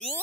oh,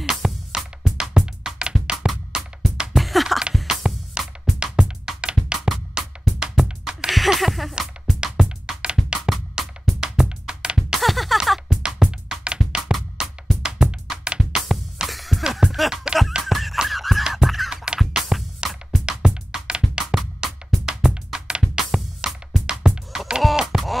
oh.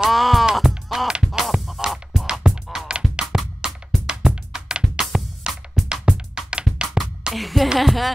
ハハハ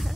ハ